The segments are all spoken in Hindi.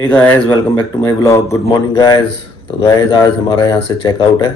Hey guys welcome back to my blog good morning guys तो गाइस आज हमारा यहाँ से चेकआउट है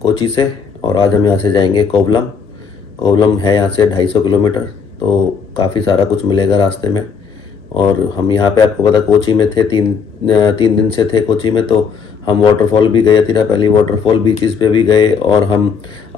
कोची से और आज हम यहाँ से जाएँगे कोवलम। कोवलम है यहाँ से 250 किलोमीटर तो काफ़ी सारा कुछ मिलेगा रास्ते में। और हम यहाँ पे आपको पता कोची में थे तीन तीन दिन से थे कोची में तो हम वाटरफॉल भी गए तीरा। पहली वाटरफॉल बीचेस पे भी गए और हम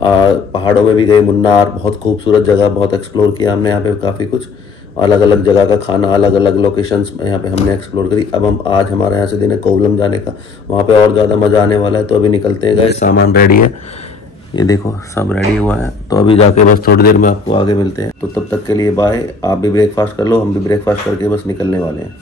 आ, पहाड़ों में भी गए मुन्नार। बहुत खूबसूरत जगह बहुत एक्सप्लोर किया हमने यहाँ पे काफ़ी कुछ। अलग अलग जगह का खाना अलग अलग लोकेशंस यहाँ पे हमने एक्सप्लोर करी। अब हम, आज हमारे यहाँ से दिन है कोवलम जाने का। वहाँ पे और ज़्यादा मज़ा आने वाला है तो अभी निकलते हैं गए सामान रेडी है। ये देखो, सब रेडी हुआ है। तो अभी जाके बस थोड़ी देर में आपको आगे मिलते हैं। तो तब तक के लिए बाय आप भी ब्रेकफास्ट कर लो, हम भी ब्रेकफास्ट करके बस निकलने वाले हैं।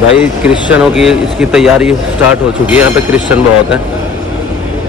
भाई क्रिश्चनों की इसकी तैयारी स्टार्ट हो चुकी है यहाँ पे क्रिश्चन बहुत है।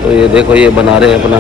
तो ये देखो ये बना रहे हैं अपना।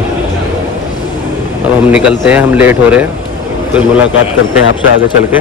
अब हम निकलते हैं हम लेट हो रहे हैं। फिर मुलाकात करते हैं आपसे आगे चल के।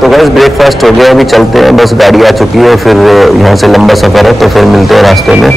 तो बस ब्रेकफास्ट हो गया अभी चलते हैं। बस गाड़ी आ चुकी है फिर यहाँ से लंबा सफ़र है तो फिर मिलते हैं रास्ते में।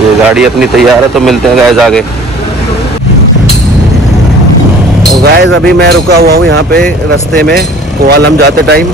ये गाड़ी अपनी तैयार है तो मिलते हैं गैज आगे। गैस अभी मैं रुका हुआ हूँ यहाँ पे रास्ते में। कोआलम जाते टाइम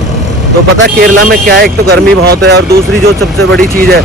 तो पता केरला में क्या है? एक तो गर्मी बहुत है और दूसरी जो सबसे बड़ी चीज़ है,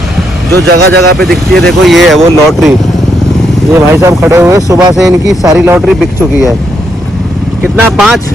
जो जगह जगह पे दिखती है, देखो ये है वो लॉटरी ये भाई साहब खड़े हुए सुबह से इनकी सारी लॉटरी बिक चुकी है। कितना? पाँच?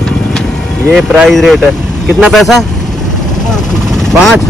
ये प्राइस रेट है। कितना पैसा? पाँच।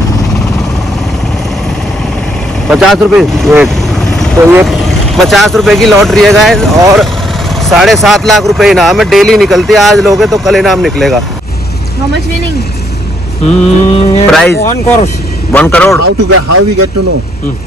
पचास रुपये। वेट तो ये पचास रुपये की लॉटरी है गाय और साढ़े सात लाख रुपए इनाम है डेली निकलती है। आज लोगे तो कल इनाम निकलेगा। How much winning? Prize one crore one crore how to how we get to know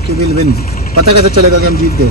कि विल विन पता कैसे चलेगा कि हम जीत गए?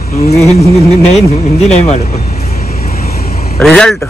नहीं हिंदी नहीं मालूम। रिज़ल्ट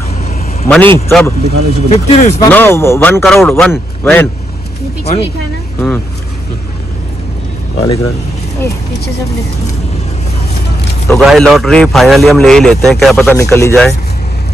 मनी कब दिखाने से fifty rupees no one crore one van ये पीछे लिखा है ना? ए, पीछे सब लिखा तो गाय लॉटरी फाइनली हम ले ही लेते हैं क्या पता निकल ही जाए।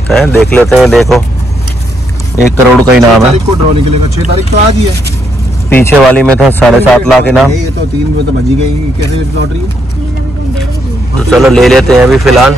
है देख लेते हैं देखो। एक करोड़ का इनाम है। को ड्रॉ निकलेगा छह तारीख तो आज ही है। पीछे वाली में था साढ़े सात लाख इनाम। ये तो तीन में तो बजी गई कैसे लॉटरी तो चलो ले लेते हैं अभी फ़िलहाल।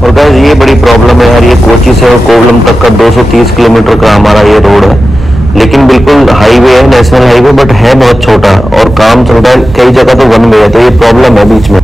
और गाइस ये बड़ी प्रॉब्लम है यार ये कोची से और कोवलम तक का 230 किलोमीटर का हमारा ये रोड है। लेकिन बिल्कुल हाईवे है नेशनल हाईवे बट है बहुत छोटा। और काम चल रहा है कई जगह तो वन वे है तो ये प्रॉब्लम है बीच में।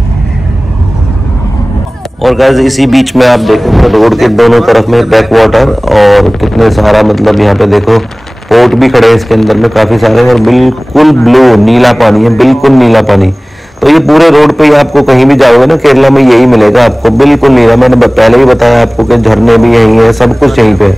और गाइस इसी बीच में आप देखो तो रोड के दोनों तरफ़ में बैक वाटर और कितने सारा मतलब यहाँ पे देखो पोर्ट भी खड़े हैं इसके अंदर में काफ़ी सारे और बिल्कुल ब्लू नीला पानी है, बिल्कुल नीला पानी। तो ये पूरे रोड पे ही आपको कहीं भी जाओगे ना, केरला में यही मिलेगा आपको, बिल्कुल नीला। मैंने पहले ही बताया आपको कि झरने भी यहीं है, सब कुछ यहीं पे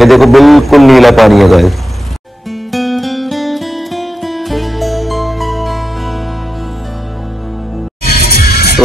ये देखो, बिल्कुल नीला पानी है गाइस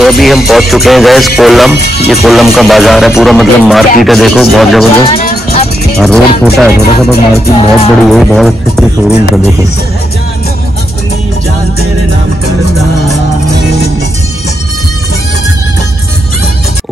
तो अभी हम पहुँच चुके हैं गैस कोलम ये कोलम का बाज़ार है, पूरा मतलब मार्केट है, देखो, बहुत ज़बरदस्त। और रोड छोटा है, थोड़ा सा, पर मार्केट बहुत बड़ी है, बहुत अच्छे अच्छे शोरूम है, देखो।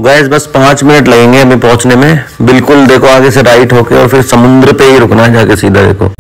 गैस बस पाँच मिनट लगेंगे हमें पहुँचने में। बिल्कुल देखो, आगे से राइट होके और फिर समुद्र पे ही रुकना है, जाके सीधा देखो।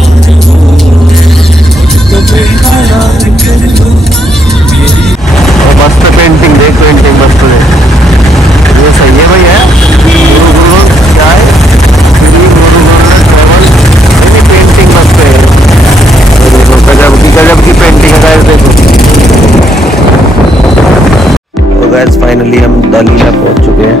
गैस फाइनली हम दलीला पहुँच चुके हैं।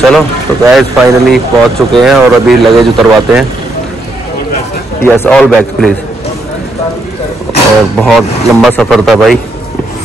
चलो तो गैस फाइनली पहुँच चुके हैं और अभी लगेज उतरवाते हैं। यस ऑल बैग प्लीज़ और बहुत लंबा सफ़र था भाई।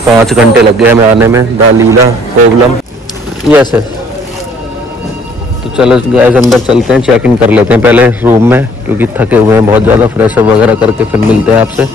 पाँच घंटे लग गए हमें आने में दालीला कोवलम। यस यस तो चलो गैस अंदर चलते हैं चेक इन कर लेते हैं पहले रूम में, क्योंकि थके हुए हैं, बहुत ज़्यादा फ्रेश वगैरह करके फिर मिलते हैं आपसे।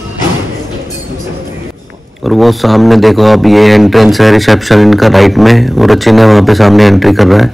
और वो सामने देखो अब ये एंट्रेंस है रिसेप्शन इनका राइट में, और रचिन है वहाँ पे सामने एंट्री कर रहा है।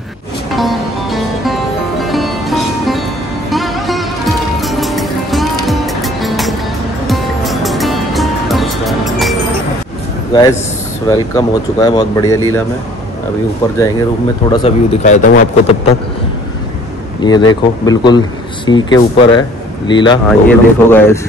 गैस वेलकम हो चुका है, बहुत बढ़िया लीला में। अभी ऊपर जाएँगे रूम में थोड़ा सा व्यू दिखा देता हूँ आपको तब तक। ये देखो बिल्कुल सी के ऊपर है लीला। हाँ ये देखो गैस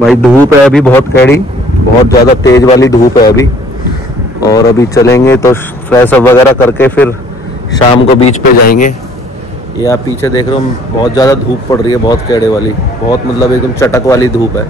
भाई धूप है अभी बहुत कैड़ी बहुत ज़्यादा तेज वाली धूप है अभी। और अभी चलेंगे तो फ्रेश अप वगैरह करके फिर शाम को बीच पे जाएँगे। ये आप पीछे देख रहे हो बहुत ज़्यादा धूप पड़ रही है बहुत कैड़े वाली। बहुत मतलब एकदम चटक वाली धूप है।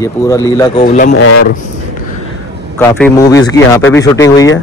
ये पूरा लीला कोवलम और काफ़ी मूवीज़ की यहाँ पे भी शूटिंग हुई है।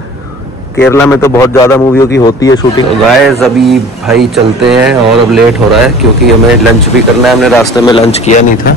केरला में तो बहुत ज़्यादा मूवियों की होती है शूटिंग तो गाइस अभी भाई चलते हैं और अब लेट हो रहा है क्योंकि हमें लंच भी करना है हमने रास्ते में लंच किया नहीं था।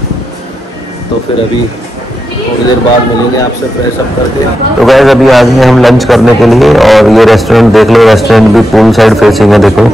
तो फिर अभी थोड़ी देर बाद मिलेंगे आपसे फ्रेश अप करके। तो गैस अभी आ गए हम लंच करने के लिए और ये रेस्टोरेंट देख लो रेस्टोरेंट भी पूल साइड फेसिंग है देखो।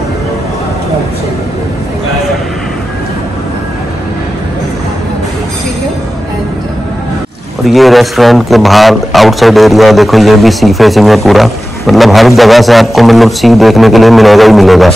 और ये रेस्टोरेंट के बाहर आउटसाइड एरिया देखो ये भी सी फेसिंग है पूरा। मतलब हर जगह से आपको मतलब सी देखने के लिए मिलेगा ही मिलेगा।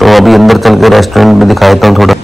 तो अभी अंदर चल के रेस्टोरेंट भी दिखाता हूँ थोड़ा।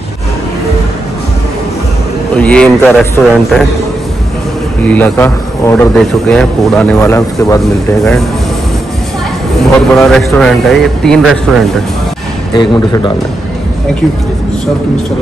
तो ये इनका रेस्टोरेंट है, लीला का। ऑर्डर दे चुके हैं फ़ूड आने वाला है, उसके बाद मिलते हैं गए बहुत बड़ा रेस्टोरेंट है ये, तीन रेस्टोरेंट है। एक मिनट से डालना thank you sir to mister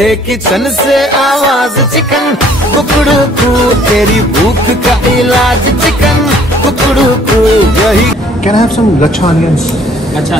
ये किचन से आवाज़ चिकन कुकड़ू कू तेरी भूख का इलाज चिकन कुकड़ू कू यही। Can I have some lachha onions अच्छा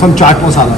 सम चाट मसाला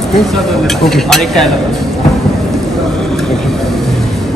ओके और एक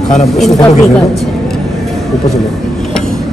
खाना उसको फ़ोटो खींच लो ऊपर से लो।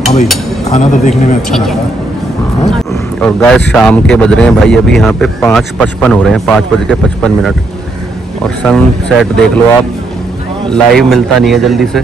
हाँ भाई खाना तो देखने में अच्छा लग। रहा है? और गैस शाम के बज रहे हैं भाई अभी यहाँ पे पाँच पचपन हो रहे हैं पाँच बज के पचपन मिनट। और सनसेट देख लो आप। लाइव मिलता नहीं है जल्दी से।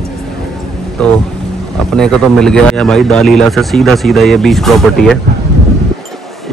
तो अपने को तो मिल गया है भाई दालीला से सीधा सीधा ये बीच प्रॉपर्टी है।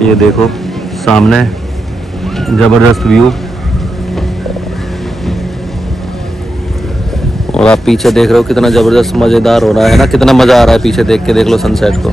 ये देखो, सामने ज़बरदस्त व्यू और आप पीछे देख रहे हो कितना ज़बरदस्त मज़ेदार हो रहा है ना, कितना मज़ा आ रहा है पीछे देख के, देख लो सनसेट को।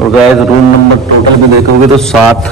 और गाइस रूम नंबर टोटल में देखोगे तो सात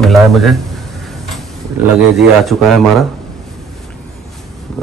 मिला है मुझे। लगेज ये आ चुका है हमारा।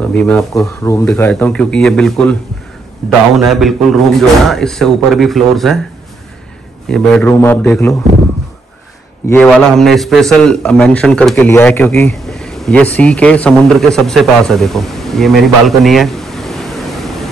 अभी मैं आपको रूम दिखा देता हूँ क्योंकि ये बिल्कुल डाउन है, बिल्कुल रूम जो है ना, इससे ऊपर भी फ्लोर्स हैं। ये बेडरूम आप देख लो। ये वाला हमने स्पेशल मेंशन करके लिया है क्योंकि ये सी के समुद्र के सबसे पास है, देखो। ये मेरी बालकनी है।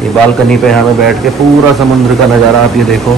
ये बालकनी पे हमें बैठ के पूरा समुद्र का नज़ारा आप ये देखो।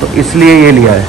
तो इसलिए ये लिया है।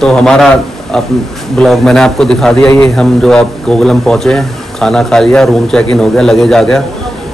तो हमारा अप, ब्लॉग मैंने आपको दिखा दिया, ये हम जो आप कोवलम पहुँचे हैं, खाना खा लिया रूम चेक इन हो गया लगेज आ गया।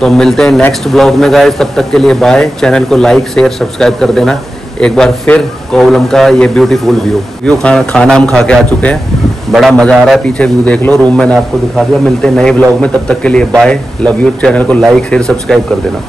तो मिलते हैं नेक्स्ट ब्लॉग में गाइस तब तक के लिए बाय चैनल को लाइक शेयर सब्सक्राइब कर देना। एक बार फिर कोवलम का ये ब्यूटीफुल व्यू व्यू खाना खाना हम खा के आ चुके हैं। बड़ा मज़ा आ रहा है, पीछे व्यू देख लो। रूम मैंने आपको दिखा दिया। मिलते हैं नए ब्लॉग में। तब तक के लिए बाय लव यू चैनल को लाइक शेयर सब्सक्राइब कर देना।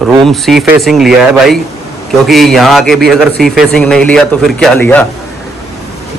रूम सी फेसिंग लिया है भाई, क्योंकि यहाँ आके भी अगर सी फेसिंग नहीं लिया तो फिर क्या लिया?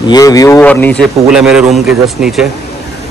ये व्यू और नीचे पूल है मेरे रूम के जस्ट नीचे।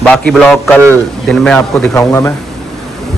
बाकी ब्लॉग कल दिन में आपको दिखाऊँगा मैं।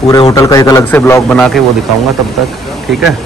पूरे होटल का एक अलग से ब्लॉग बना के वो दिखाऊँगा तब तक, ठीक है?